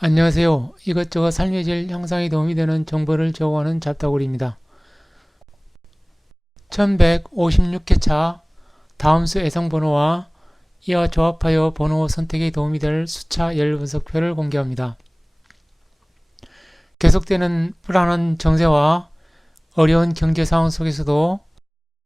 안녕하세요. 이것저것 삶의 질 향상에 도움이 되는 정보를 제공하는 잡다구리입니다. 1156회차 다음 수 애성번호와 이와 조합하여 번호 선택에 도움이 될 수차 열 분석표를 공개합니다. 계속되는 불안한 정세와 어려운 경제 상황 속에서도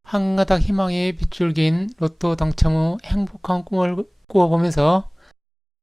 한 가닥 희망의 빗줄기인 로또 당첨 후 행복한 꿈을 꾸어보면서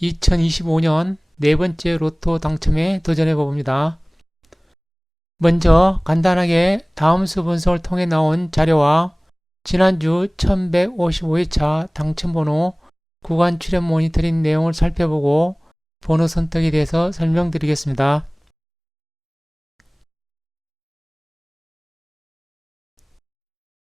2025년 네 번째 로또 당첨에 도전해 봅니다. 먼저 간단하게 다음 수 분석을 통해 나온 자료와 지난주 1155회차 당첨번호 구간 출연 모니터링 내용을 살펴보고 번호 선택에 대해서 설명드리겠습니다.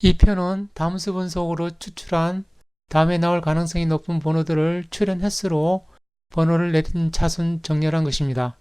이 표는 다음 수 분석으로 추출한 다음에 나올 가능성이 높은 번호들을 출연 횟수로 번호를 내린 차순 정렬한 것입니다.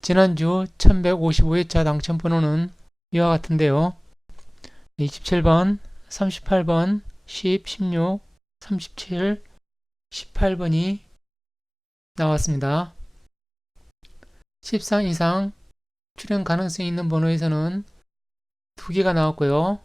지난주 1155회차 당첨 번호는 이와 같은데요. 27번, 38번, 10, 16, 37, 18번이 나왔습니다. 13 이상 출연 가능성이 있는 번호에서는 두 개가 나왔고요.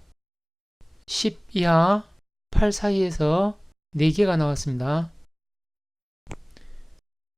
10 이하 8 사이에서 4개가 나왔습니다.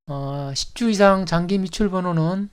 어, 10주 이상 장기 미출 번호는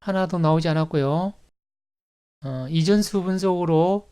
하나도 나오지 않았고요. 어, 이전수 분석으로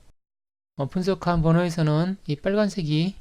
어, 분석한 번호에서는 이 빨간색이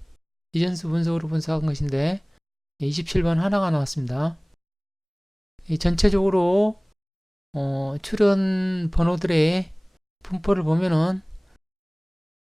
이전수 분석으로 분석한 것인데 27번 하나가 나왔습니다. 전체적으로 어, 출연 번호들의 분포를 보면은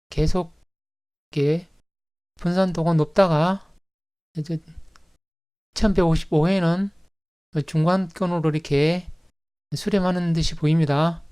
계속 이렇게 분산도가 높다가 이제 1155회는 중간권으로 이렇게 수렴하는 듯이 보입니다.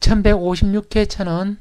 1156회 차는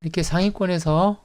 이렇게 상위권에서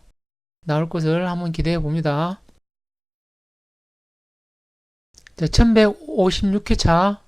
나올 것을 한번 기대해 봅니다. 1156회 차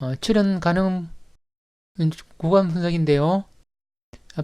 어, 출연 가능 구간 분석인데요.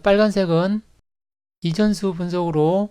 빨간색은 이전수 분석으로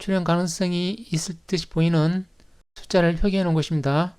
출현 가능성이 있을 듯이 보이는 숫자를 표기해 놓은 것입니다.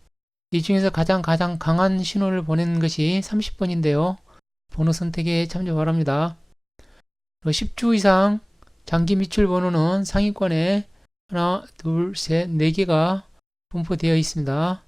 이 중에서 가장 가장 강한 신호를 보낸 것이 30번인데요. 번호 선택에 참조 바랍니다. 10주 이상 장기 미출 번호는 상위권에 하나, 둘, 셋, 네 개가 분포되어 있습니다.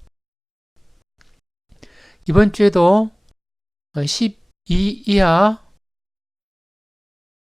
이번 주에도 12 이하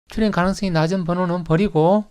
출현 가능성이 낮은 번호는 버리고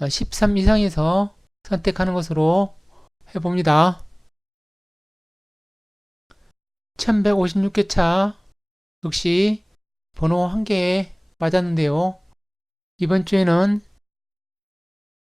13 이상에서 선택하는 것으로 해봅니다. 1156개 차 역시 번호 한 개에 맞았는데요. 이번 주에는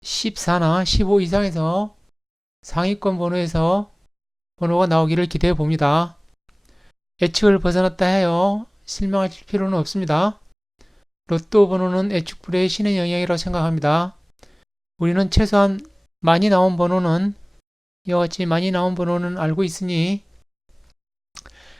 14나 15 이상에서 상위권 번호에서 번호가 나오기를 기대해 봅니다. 예측을 벗어났다 해요. 실망하실 필요는 없습니다. 로또 번호는 예측불의 신의 영역이라고 생각합니다. 우리는 최소한 많이 나온 번호는 이와 같이 많이 나온 번호는 알고 있으니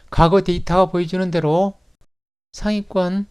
과거 데이터가 보여주는 대로 상위권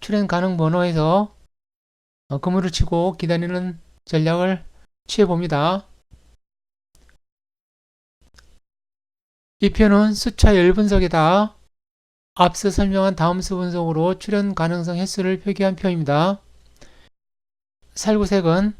출현 가능 번호에서 그물을 치고 기다리는 전략을 취해 봅니다. 이 표는 숫자 열분석에다 앞서 설명한 다음 수 분석으로 출현 가능성 횟수를 표기한 표입니다. 살구색은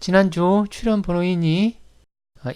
지난주 출연 번호인이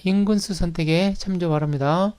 인근수 선택에 참조 바랍니다.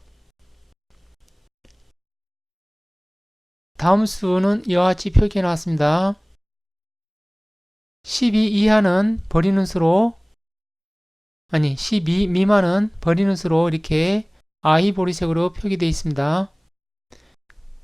다음 수는 이와 같이 표기해 놨습니다. 12 이하는 버리는 수로 아니 12 미만은 버리는 수로 이렇게 아이보리색으로 표기되어 있습니다.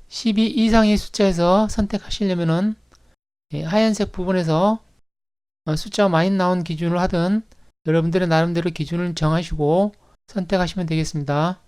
12 이상의 숫자에서 선택하시려면은 예, 하얀색 부분에서 어, 숫자가 많이 나온 기준을 하든 여러분들의 나름대로 기준을 정하시고 선택하시면 되겠습니다.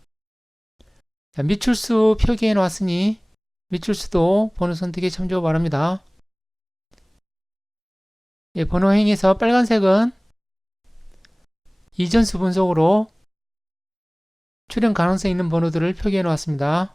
자, 미출수 표기해 놨으니 미출수도 번호 선택에 참조 바랍니다. 예, 번호 행에서 빨간색은 이전수 분석으로 출현 가능성 있는 번호들을 표기해 놓았습니다.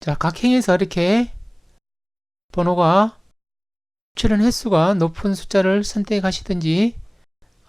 자, 각 행에서 이렇게 번호가 출현 횟수가 높은 숫자를 선택하시든지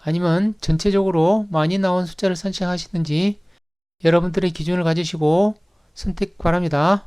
아니면 전체적으로 많이 나온 숫자를 선택하시든지 여러분들의 기준을 가지시고 선택 바랍니다.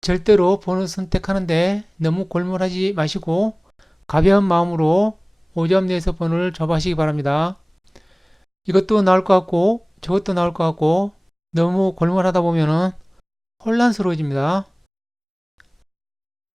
절대로 번호 선택하는데 너무 골몰하지 마시고 가벼운 마음으로 5점 내에서 번호를 접하시기 바랍니다. 이것도 나올 것 같고 저것도 나올 것 같고 너무 골몰하다 보면은 혼란스러워집니다.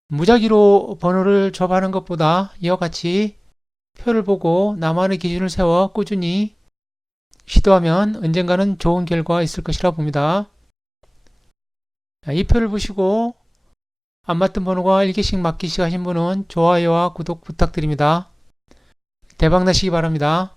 무작위로 번호를 접하는 것보다 이와 같이 표를 보고 나만의 기준을 세워 꾸준히 시도하면 언젠가는 좋은 결과가 있을 것이라 봅니다. 자, 이 표를 보시고 안 맞던 번호가 1개씩 맞기시 하신 분은 좋아요와 구독 부탁드립니다. 대박 나시기 바랍니다.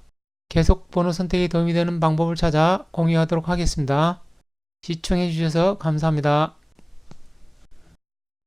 계속 번호 선택에 도움이 되는 방법을 찾아 공유하도록 하겠습니다. 시청해 주셔서 감사합니다.